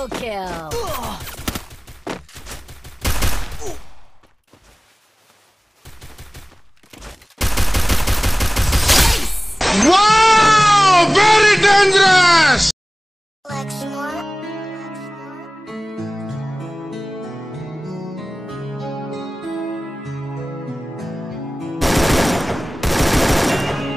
Double kill. Wow! Very dangerous! First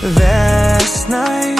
Last night,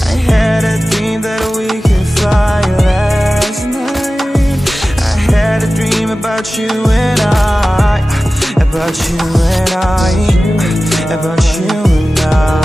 I had a dream that we could fly. Last night, I had a dream about you and I, about you and I, about you and I.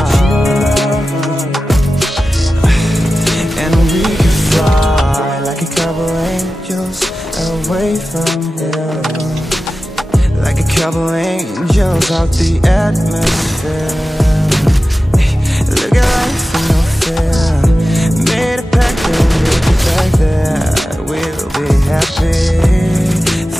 And we could fly like a couple angels away from here. Like a couple angels out the atmosphere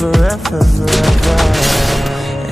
forever, forever.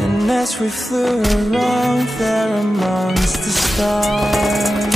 And as we flew around there amongst the stars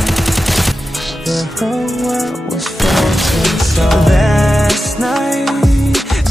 The whole world was frozen. So Last night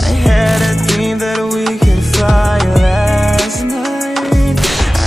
I had a dream that we could fly. Last night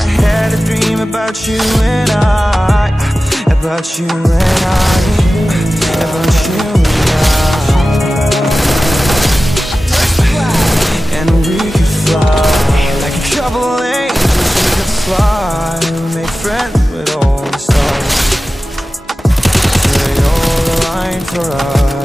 I had a dream about you and I About you and I us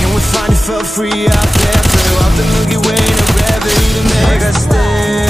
And we finally felt free out there Throughout the Milky Way No gravity to make us stay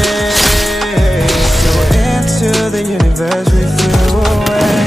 So into the universe we flew away.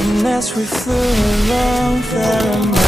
And as we flew along there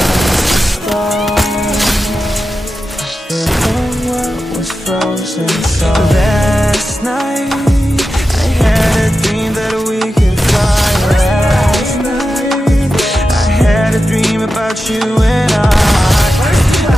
about you and I.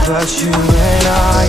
About you and I.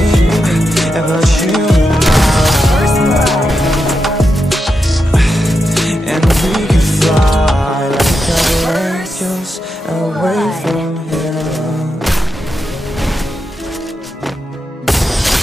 About you and I. And we could fly like couple angels away from here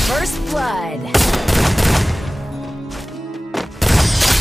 First blood.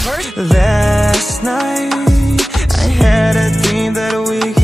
First Last night I had a dream that we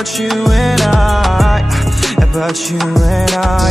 about you and I About you and I